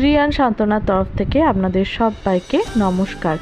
শ্রীয়ান সান্ত্বনার তরফ থেকে আপনাদের সবাইকে নমস্কার।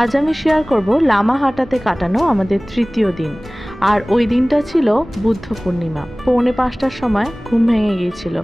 আজ আমি শেয়ার করব লামাহাটাতে কাটানো আমাদের তৃতীয় দিন। আর ওই দিনটা ছিল বুদ্ধ পূর্ণিমা। পৌনে পাঁচটার সময় ঘুম ভেঙে গিয়েছিল।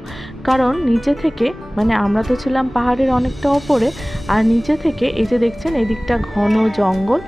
কারণ নিচে থেকে মানে আমরা তো ছিলাম পাহাড়ের অনেকটা ওপরে, আর নিচে থেকে এই যে দেখছেন এদিকটা ঘন জঙ্গল,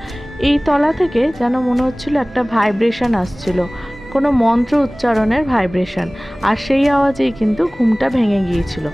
এই তলা থেকে যেন মনে হচ্ছিল একটা ভাইব্রেশন আসছিল। কোনো মন্ত্র উচ্চারণের ভাইব্রেশন আর সেই আওয়াজেই কিন্তু ঘুমটা ভেঙে গিয়েছিল।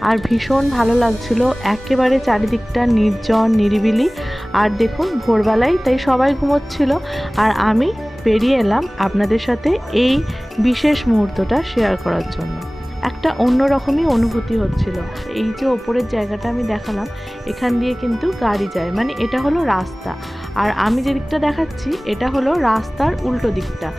আর ভীষণ ভালো লাগছিল। একেবারে চারিদিকটা নির্জন, নিরিবিলি। আর দেখুন, ভোরবেলায় তাই সবাই ঘুমোচ্ছিল। আর আমি বেরিয়ে এলাম আপনাদের সাথে এই বিশেষ মুহূর্তটা শেয়ার করার জন্য। একটা অন্যরকমই অনুভূতি হচ্ছিল। এই যে ওপরের জায়গাটা আমি দেখালাম, এখান দিয়ে কিন্তু গাড়ি যায়। মানে এটা হলো রাস্তা। আর আমি যে দিকটা দেখাচ্ছি, এটা হলো রাস্তার উল্টো দিকটা।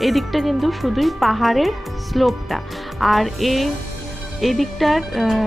এই দিকটা কিন্তু শুধুই পাহাড়ের স্লোপটা আর এই এই দিকটার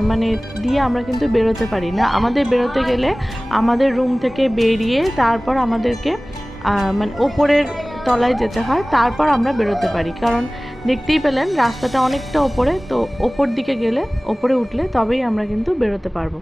মানে দিয়ে আমরা কিন্তু বেরোতে পারি না। আমাদের বেরোতে গেলে আমাদের রুম থেকে বেরিয়ে তারপর আমাদেরকে মানে ওপরের তলায় যেতে হয়, তারপর আমরা বেরোতে পারি। কারণ দেখতেই পেলেন রাস্তাটা অনেকটা ওপরে, তো ওপর দিকে গেলে, ওপরে উঠলে তবেই আমরা কিন্তু বেরোতে পারব।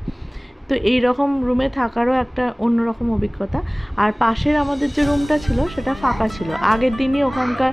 তো এই রকম রুমে থাকারও একটা অন্যরকম অভিজ্ঞতা। আর পাশের আমাদের যে রুমটা ছিল, সেটা ফাঁকা ছিল। আগের দিনই ওখানকার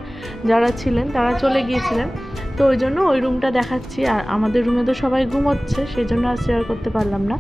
যারা ছিলেন, তারা চলে গিয়েছিলেন। তো ওই জন্য ওই রুমটা দেখাচ্ছি। আর আমাদের রুমে তো সবাই ঘুমোচ্ছে সেই জন্য আর শেয়ার করতে পারলাম না।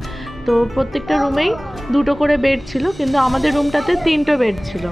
তো প্রত্যেকটা রুমেই দুটো করে বেড ছিল, কিন্তু আমাদের রুমটাতে তিনটে বেড ছিল।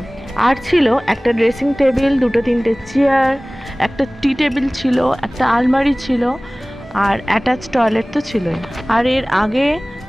আর ছিল একটা ড্রেসিং টেবিল দুটো তিনটে চেয়ার একটা টি টেবিল ছিল, একটা আলমারি ছিল, আর অ্যাটাচ টয়লেট তো ছিলই। আর এর আগে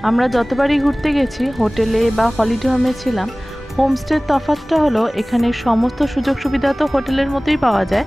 আমরা যতবারই ঘুরতে গেছি, হোটেলে বা হলিডে হোমে ছিলাম, হোমস্টের তফাৎটা হলো এখানে সমস্ত সুযোগ সুবিধা তো হোটেলের মতোই পাওয়া যায়।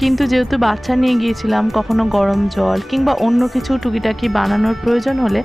কিন্তু যেহেতু বাচ্চা নিয়ে গিয়েছিলাম, কখনো গরম জল কিংবা অন্য কিছু টুকিটাকি বানানোর প্রয়োজন হলে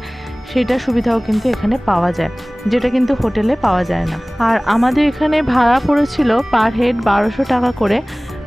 সেটা সুবিধাও কিন্তু এখানে পাওয়া যায়, যেটা কিন্তু হোটেলে পাওয়া যায় না। আর আমাদের এখানে ভাড়া পড়েছিল পার হেড বারোশো টাকা করে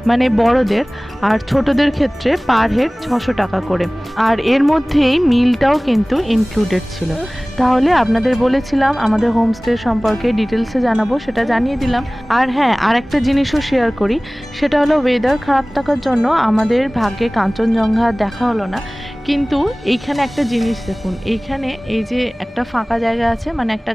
মানে বড়দের, আর ছোটদের ক্ষেত্রে পার হেড ছশো টাকা করে। আর এর মধ্যেই মিলটাও কিন্তু ইনক্লুডেড ছিল। তাহলে আপনাদের বলেছিলাম, আমাদের হোমস্টে সম্পর্কে ডিটেলসে জানাব, সেটা জানিয়ে দিলাম। আর হ্যাঁ আর একটা জিনিসও শেয়ার করি, সেটা হলো ওয়েদার খারাপ থাকার জন্য আমাদের ভাগ্যে কাঞ্চনজঙ্ঘা দেখা হলো না। কিন্তু এইখানে একটা জিনিস দেখুন, এইখানে এই যে একটা ফাঁকা জায়গা আছে মানে একটা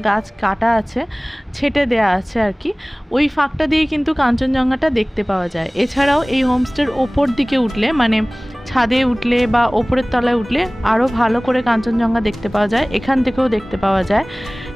গাছ কাটা আছে, ছেটে দেয়া আছে আর কি, ওই ফাঁকটা দিয়ে কিন্তু কাঞ্চনজঙ্ঘাটা দেখতে পাওয়া যায়। এছাড়াও এই হোমস্টের ওপর দিকে উঠলে মানে ছাদে উঠলে বা ওপরের তলায় উঠলে আরও ভালো করে কাঞ্চনজঙ্ঘা দেখতে পাওয়া যায়, এখান থেকেও দেখতে পাওয়া যায়।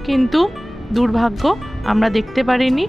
কিন্তু দুর্ভাগ্য আমরা দেখতে পারিনি।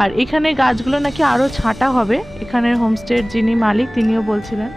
আর এখানে গাছগুলো নাকি আরও ছাঁটা হবে। এখানের হোমস্টের যিনি মালিক, তিনিও বলছিলেন,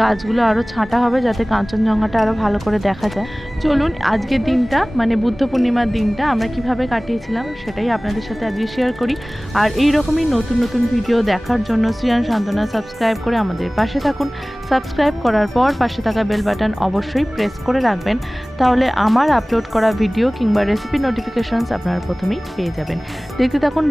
গাছগুলো আরও ছাঁটা হবে যাতে কাঞ্চনজঙ্ঘাটা আরও ভালো করে দেখা যায়। চলুন, আজকের দিনটা মানে বুদ্ধ পূর্ণিমার দিনটা, আমরা কীভাবে কাটিয়েছিলাম সেটাই আপনাদের সাথে আজকে শেয়ার করি। আর এই রকমই নতুন নতুন ভিডিও দেখার জন্য শ্রিয়ান সান্ত্বনা সাবস্ক্রাইব করে আমাদের পাশে থাকুন। সাবস্ক্রাইব করার পর পাশে থাকা বেল বাটন অবশ্যই প্রেস করে রাখবেন। তাহলে আমার আপলোড করা ভিডিও কিংবা রেসিপি নোটিফিকেশানস আপনারা প্রথমেই পেয়ে যাবেন। দেখতে থাকুন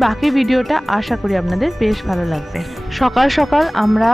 বাকি ভিডিওটা। আশা করি আপনাদের বেশ ভালো লাগবে। সকাল সকাল আমরা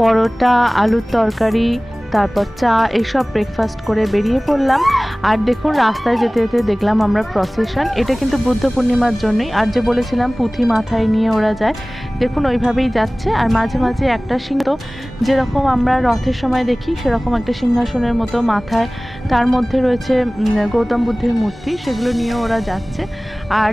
পরোটা, আলুর তরকারি তারপর চা এইসব ব্রেকফাস্ট করে বেরিয়ে পড়লাম। আর দেখুন, রাস্তায় যেতে যেতে দেখলাম আমরা প্রসেশন এটা কিন্তু বুদ্ধ পূর্ণিমার জন্যই। আর যে বলেছিলাম, পুঁথি মাথায় নিয়ে ওরা যায়। দেখুন, ওইভাবেই যাচ্ছে। আর মাঝে মাঝে একটা সিংহ, যেরকম আমরা রথের সময় দেখি, সেরকম একটা সিংহাসনের মতো মাথায়। তার মধ্যে রয়েছে গৌতম বুদ্ধের মূর্তি। সেগুলো নিয়ে ওরা যাচ্ছে। আর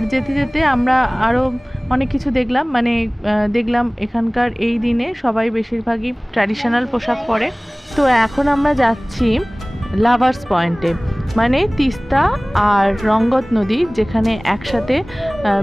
যেতে যেতে আমরা আরও অনেক কিছু দেখলাম মানে দেখলাম এখানকার এই দিনে সবাই বেশিরভাগই ট্র্যাডিশনাল পোশাক পরে। তো এখন আমরা যাচ্ছি লাভার্স পয়েন্টে মানে তিস্তা আর রঙ্গত নদী যেখানে একসাথে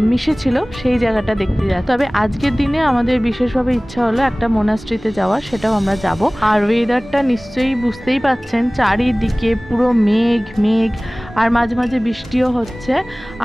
মিশেছিল, সেই জায়গাটা দেখতে যায়। তবে আজকের দিনে আমাদের বিশেষভাবে ইচ্ছা হলো একটা মোনাস্ট্রিতে যাওয়ার, সেটাও আমরা যাব। আর ওয়েদারটা নিশ্চয়ই বুঝতেই পাচ্ছেন, চারিদিকে পুরো মেঘ মেঘ, আর মাঝে মাঝে বৃষ্টিও হচ্ছে।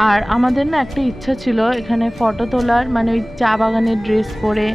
আর আমাদের না একটা ইচ্ছা ছিল, এখানে ফটো তোলার মানে ওই চা বাগানের ড্রেস পরে।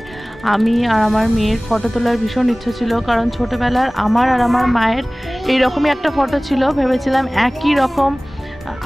আমি আর আমার মেয়ের ফটো তোলার ভীষণ ইচ্ছা ছিল, কারণ ছোটোবেলার আমার আর আমার মায়ের এইরকমই একটা ফটো ছিল। ভেবেছিলাম একই রকম,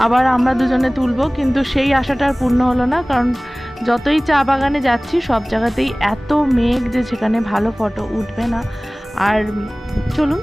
আবার আমরা দুজনে তুলব, কিন্তু সেই আশাটা আর পূর্ণ হলো না, কারণ যতই চা বাগানে যাচ্ছি, সব জায়গাতেই এত মেঘ যে সেখানে ভালো ফটো উঠবে না। আর চলুন,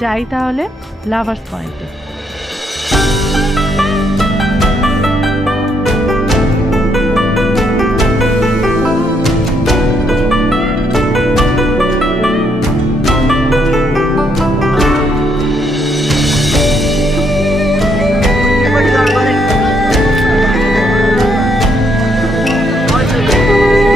যাই তাহলে লাভার্স পয়েন্টে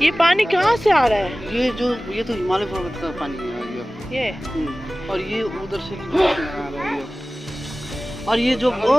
ये पानी कहाँ से आ रहा है ये जो ये तो हिमालय पर्वत का पानी है ये ये हम्म, और ये उधर से आ रहा है और ये जो वो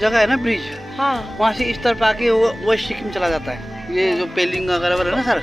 जगह है ना ब्रिज हाँ वहाँ से इस तरफ़ आके वो वेस्ट सिक्किम चला जाता है ये जो पेलिंग वगैरह है ना सर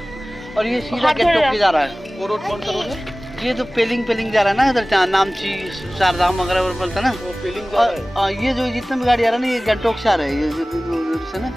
और ये सीधा हाँ, गेटोक तो- पे जा रहा है वो रोड कौन सा रोड है ये जो पेलिंग पेलिंग जा रहा है ना इधर नामची चारधाम वगैरह वगैरह बोलता है ना वो पेलिंग और हाँ, ये जो जितना भी गाड़ी आ रहा है ना ये गेटोक से आ रहा है ये जो- जो- जो- जो- से ना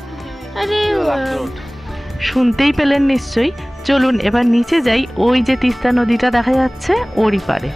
अरे শুনতেই পেলেন নিশ্চয়ই। চলুন এবার নিচে যাই, ওই যে তিস্তা নদীটা দেখা যাচ্ছে, ওরই পারে।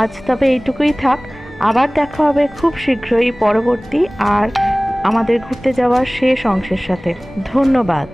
আজ তবে এইটুকুই থাক। আবার দেখা হবে খুব শীঘ্রই পরবর্তী আর আমাদের ঘুরতে যাওয়ার শেষ অংশের সাথে। ধন্যবাদ।